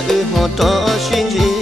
うほど信じ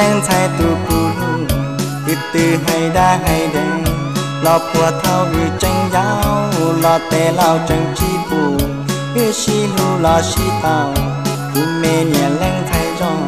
lên ชายตูกูติดตือให้ได้ให้เด้ลอปัวเท่าอือจังยาวลอเตเล่าจังจีปูอือชีลูลอชีเต่ากูเมเนียเล่งไทยจอง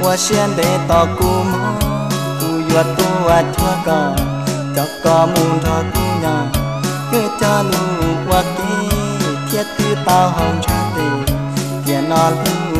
วัวเชียนเดต่อกูมอกูหยวดตัวทั่วก่อจอกกอมูลทอกูยาคือจอลูกว่าเกเทียตือเต่าหอมชาติเกียนอนลู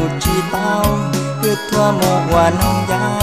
một quả nông giá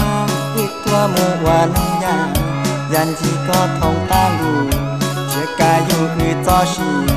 ít thua một quả nông giá dàn chỉ có thông ta đủ chưa cả dù ư cho xì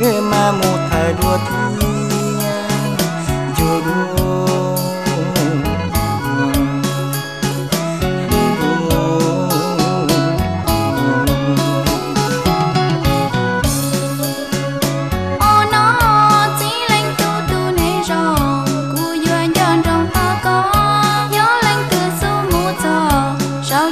ư mà một thời đua thi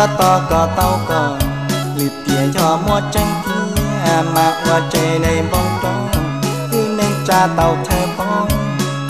cho to có tao cò, lịp tiền cho mua tranh kia, mà qua chơi này bóng đó cứ nên cha tao thay bóng,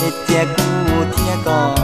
ít tiền cũ thiên cò.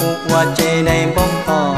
Mu qua chơi này bóng tò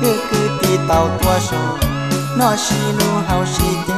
cứ cứ ti tao tua sổ nó xì lu hao xì tê,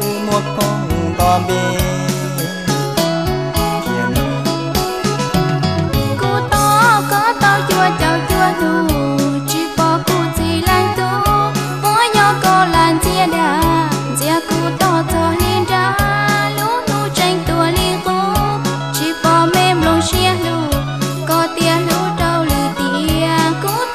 cứ mua con to bê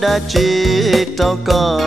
đã chỉ tao có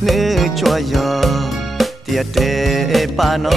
nữ cho giờ tiệt tệ pa nó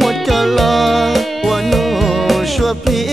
một cho lo của nụ xua phí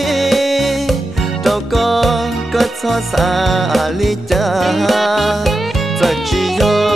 tao có cất cho xa lý cha. Giờ chỉ do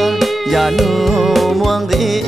ya nụ muang đi,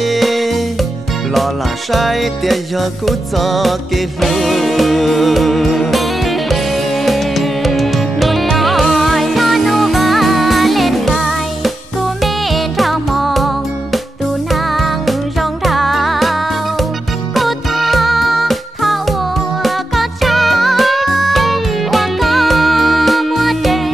lo là sai tiệt giờ cút cho kỳ hương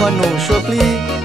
Con nụ sụp ly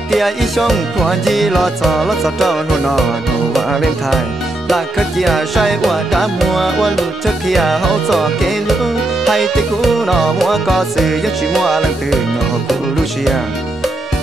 tia ý xong thua gì lo cho lo cho trâu nụ nọ nụ và lên thay. là khất kia sai ua đã mua ua lụt trước kia hậu cho kế lưu hay tí cũ nọ mua có sự giấc chỉ mua lần từ nhỏ cũ lu chia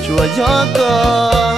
chùa gió cơ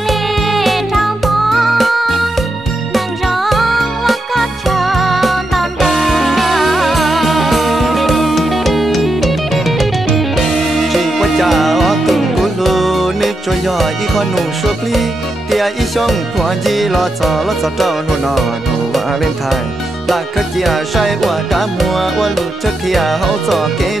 bia y xong quan gì lo cho lo cho cho nô nọ nô và lên thai. Là khất chi à sai qua đã mua qua lụt chất khi à hậu cho kê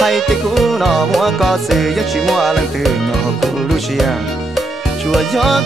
hay tê cũ nọ mua có sự giấc chỉ mua lần từ nhỏ cũ lu chùa gió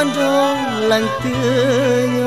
con đó lành tiếng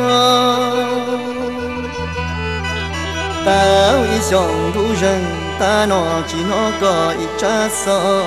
ta ý dòng đủ rừng, ta nó chỉ nó có ít cha sợ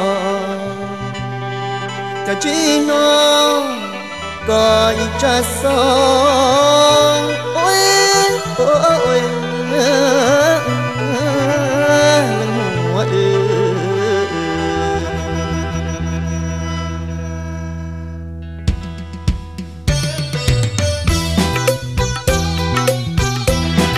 ta chỉ nó có ít cha sợ ôi ôi ôi.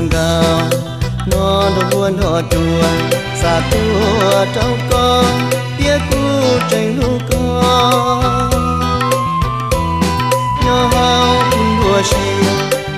Hu răng nó đâu buồn họ chùa xa tua trong con tia cu tranh lu con nhỏ hao đua chi,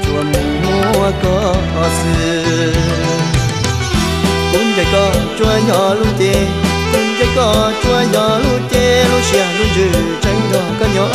chùa mua có sư cũng dạy con chùa nhỏ luôn tê cũng dạy con chùa nhỏ luôn tê luôn xia à, luôn dư tranh đó con nhỏ.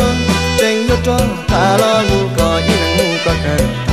Tranh nhỏ cho ta lo ngu có như là ngu có cần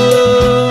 ta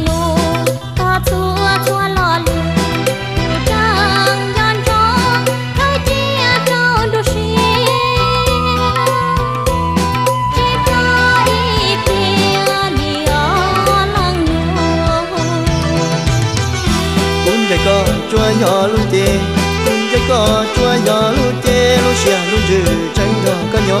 个鸟儿，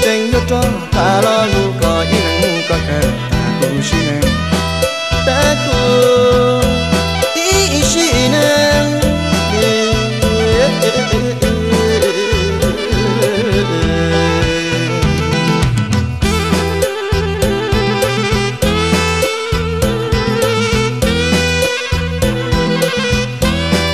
正一张大拉路个一人个个，不是人，但苦。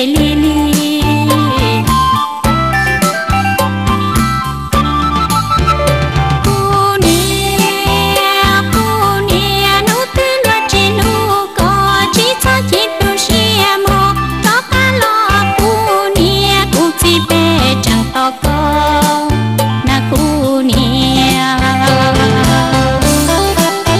Yeli